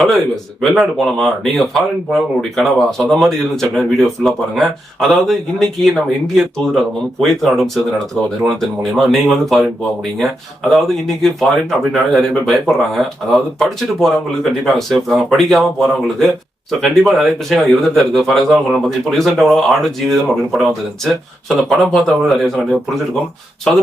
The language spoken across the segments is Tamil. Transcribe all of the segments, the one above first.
ஹலோ யூஸ் வெளிநாடு போனோமா நீங்க ஃபாரின் போன உங்களுடைய கனவா? சொந்த அந்த மாதிரி இருந்துச்சு அப்படின்னு வீடியோ ஃபுல்லா பாருங்க. அதாவது இன்னைக்கு நம்ம இந்திய தூதரகமும் குவைத் நாடும் சேர்ந்து நடத்துற ஒரு நிறுவனத்தின் மூலியமா நீங்க வந்து ஃபாரின் போக முடியுங்க. அதாவது இன்னைக்கு ஃபாரின் அப்படின்னாலே நிறைய பேர் பயப்படுறாங்க. அதாவது படிச்சுட்டு போறவங்களுக்கு கண்டிப்பா சேஃப் தாங்க படிக்காம போறவங்களுக்கு ஸோ கண்டிப்பா நிறைய விஷயங்கள் இருந்துட்டு இருக்கு ஃபார் எக்ஸாம்பிள் நம்ம இப்போ ரீசெண்டாக ஆடு ஜீவிதம் அப்படின்னு படம் வந்துருந்துச்சு ஸோ அந்த படம் பார்த்தவங்க நிறைய விஷயம் கண்டிப்பா புரிஞ்சிருக்கும். ஸோ அது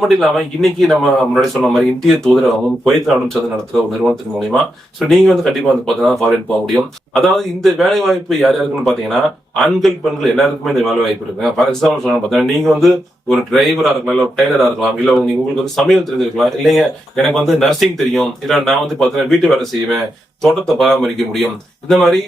மட்டும் இல்லாம இன்னைக்கு நம்ம முன்னாடி சொன்ன மாதிரி இந்திய தூதரகம் குவைத் நாடும் சேர்ந்து நடத்துகிற ஒரு நிறுவனத்தின் மூலியமா. ஸோ நீங்க வந்து கண்டிப்பா வந்து பார்த்தீங்கன்னா ஃபாரின் போக முடியும். அதாவது இந்த வேலை வாய்ப்பு யார் யாருக்குன்னு பாத்தீங்கன்னா ஆண்கள் பெண்கள் எல்லாருக்குமே இந்த வேலை வாய்ப்பு இருக்கு ஃபார் எக்ஸாம்பிள் சொன்னா பார்த்தீங்கன்னா நீங்க வந்து ஒரு டிரைவரா இருக்கலாம் இல்ல ஒரு டெய்லரா இருக்கலாம் இல்ல உங்க- உங்களுக்கு வந்து சமையல் தெரிஞ்சிருக்கலாம் இல்லைங்க எனக்கு வந்து நர்சிங் தெரியும் இல்ல நான் வந்து பாத்தீங்கன்னா வீட்டு வேலை செய்வேன் தோட்டத்தை பராமரிக்க முடியும். இந்த மாதிரி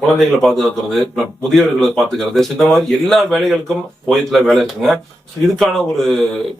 குழந்தைகளை பாதுகாக்கிறது முதியவர்களை பாத்துக்கிறது இந்த மாதிரி எல்லா வேலைகளுக்கும் போயத்துல வேலை இருக்குங்க. இதுக்கான ஒரு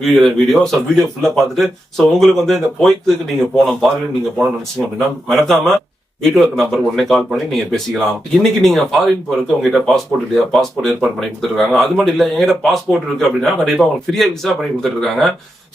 வீடியோ வீடியோ ஸோ வீடியோ ஃபுல்லா பார்த்துட்டு ஸோ உங்களுக்கு வந்து இந்த போயத்துக்கு நீங்க போனோம் ஃபாரின் நீங்க போனோம்னு நினைச்சீங்க அப்படின்னா மறக்காம வீட்டு இருக்க நம்பர் உடனே கால் பண்ணி நீங்க பேசிக்கலாம். இன்னைக்கு நீங்க ஃபாரின் போறதுக்கு உங்ககிட்ட பாஸ்போர்ட் இல்லையா? பாஸ்போர்ட் ஏற்பாடு பண்ணி கொடுத்துருக்காங்க. அது மட்டும் இல்ல எங்கிட்ட பாஸ்போர்ட் இருக்கு அப்படின்னா கண்டிப்பா உங்களுக்கு ஃப்ரீயா விசா பண்ணி கொடுத்துருக்காங்க.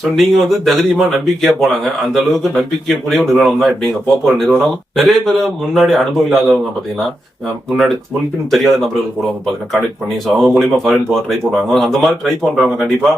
சோ நீங்க வந்து தைரியமா நம்பிக்கையா போலாங்க. அந்த அளவுக்கு நம்பிக்கைக்குரிய ஒரு நிறுவனம் தான் இப்படி நீங்க போற நிறுவனம். நிறைய பேர் முன்னாடி அனுபவம் இல்லாதவங்க பாத்தீங்கன்னா முன்னாடி முன்பின் தெரியாத நபர்கள் கூட பாத்தீங்கன்னா கனெக்ட் பண்ணி சோ அவங்க மூலியமா ஃபாரின் போக ட்ரை பண்ணுவாங்க அந்த மாதிரி ட்ரை பண்றவங்க கண்டிப்பா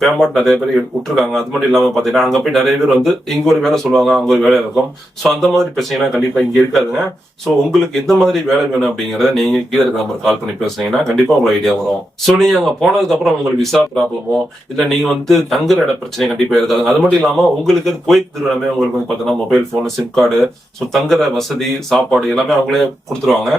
பேமெண்ட் நிறைய பேர் விட்டுருக்காங்க. அது மட்டும் இல்லாம பாத்தீங்கன்னா அங்க போய் நிறைய பேர் வந்து இங்க ஒரு வேலை சொல்லுவாங்க அங்க ஒரு வேலை இருக்கும். சோ அந்த மாதிரி பிரச்சனை கண்டிப்பா கண்டிப்பா இங்க இருக்காதுங்க. சோ உங்களுக்கு எந்த மாதிரி வேலை வேணும் அப்படிங்கறத நீங்க கீழே இருக்க நம்பர் கால் பண்ணி பேசுனீங்கன்னா கண்டிப்பா உங்களுக்கு ஐடியா வரும். சோ நீங்க அங்க போனதுக்கு அப்புறம் உங்களுக்கு விசா ப்ராப்ளமோ இல்ல நீங்க வந்து தங்குற இட பிரச்சனை கண்டிப்பா இருக்காது அது மட்டும் இல்லாம உங்களுக்கு குவைத் திருவிழாமே உங்களுக்கு வந்து பாத்தீங்கன்னா mobile phone SIM card so தங்குற வசதி சாப்பாடு எல்லாமே அவங்களே கொடுத்துருவாங்க.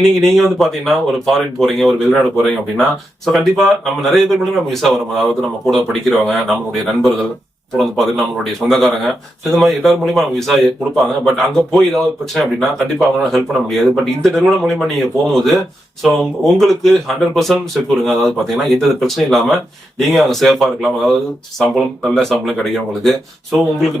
இன்னைக்கு நீங்க வந்து பாத்தீங்கன்னா ஒரு ஃபாரின் போறீங்க ஒரு வெளிநாடு போறீங்க அப்படின்னா சோ கண்டிப்பா நம்ம நிறைய பேர் நம்ம விசா வரும். அதாவது நம்ம கூட படிக்கிறவங்க நம்மளுடைய நண்பர்கள் தொடர்ந்து பார்த்து பாத்தீங்கன்னா நம்மளுடைய சொந்தக்காரங்க. இந்த மாதிரி எல்லாரும் மூலியமா அவங்க விசா கொடுப்பாங்க. பட் அங்க போய் ஏதாவது பிரச்சனை அப்படின்னா கண்டிப்பா அவங்களால ஹெல்ப் பண்ண முடியாது. பட் இந்த நிறுவனம் மூலியமா நீங்க போகும்போது சோ உங்களுக்கு ஹண்ட்ரட் பர்சன்ட் செக்யூருங்க அதாவது பாத்தீங்கன்னா எந்த பிரச்சனையும் இல்லாம நீங்க அங்க சேஃபா இருக்கலாம். அதாவது சம்பளம் நல்ல சம்பளம் கிடைக்கும் உங்களுக்கு. சோ உங்களுக்கு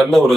நல்ல ஒரு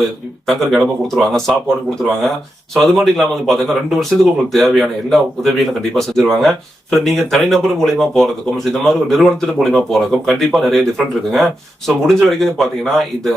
தங்கறதுக்கு இடமும் கொடுத்துருவாங்க. சாப்பாடு கொடுத்துருவாங்க. சோ அது மட்டும் இல்லாம வந்து பாத்தீங்கன்னா ரெண்டு வருஷத்துக்கு உங்களுக்கு தேவையான எல்லா உதவியும் கண்டிப்பா செஞ்சிருவாங்க. சோ நீங்க தனிநபர் மூலியமா போறதுக்கும் இந்த மாதிரி ஒரு நிறுவனத்தின் மூலியமா போறதுக்கும் கண்டிப்பா நிறைய டிஃபரெண்ட் இருக்குங்க. சோ முடிஞ்ச வரைக்கும் பாத்தீங்கன்னா இந்த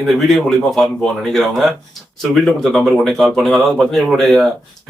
இந்த வீடியோ மூலியமா ஃபாரின் போக நினைக்கிறவங்க. சோ வீடியோ கொடுத்த நம்பர் உடனே கால் பண்ணுங்க. அதாவது பாத்தீங்கன்னா இவங்களுடைய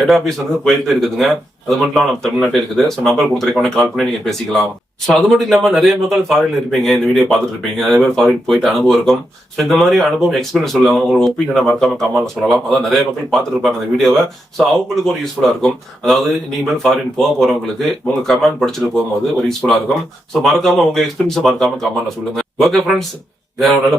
ஹெட் ஆபீஸ் வந்து குவைத்துல இருக்குதுங்க. அது மட்டும் இல்லாமல் நம்ம தமிழ்நாட்டில் இருக்குது. சோ நம்பர் கொடுத்துருக்க உடனே கால் பண்ணி நீங்க பேசிக்கலாம். சோ அது மட்டும் இல்லாம நிறைய மக்கள் ஃபாரின்ல இருப்பீங்க. இந்த வீடியோ பார்த்துட்டு இருப்பீங்க. நிறைய பேர் ஃபாரின் போயிட்டு அனுபவம் இருக்கும். சோ இந்த மாதிரி அனுபவம் எக்ஸ்பீரியன்ஸ் சொல்லுவாங்க உங்களுக்கு ஒப்பீனியனை மறக்காம கமால சொல்லலாம். அதான் நிறைய மக்கள் பார்த்துட்டு இருப்பாங்க அந்த வீடியோவை. சோ அவங்களுக்கு ஒரு யூஸ்ஃபுல்லா இருக்கும். அதாவது நீங்கள் ஃபாரின் போக போறவங்களுக்கு உங்க கமெண்ட் படிச்சுட்டு போகும்போது ஒரு யூஸ்ஃபுல்லா இருக்கும். சோ மறக்காம உங்க எக்ஸ்பீரியன்ஸை மறக்காம கமெண்ட்ல சொல்லுங்க. ஓகே ஃப்ரெண்ட்ஸ் வேற ஒரு நல்ல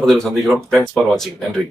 பதில் சந்திக்கிறோம். தேங்க்ஸ் ஃபார் வாட்சிங் நன்றி.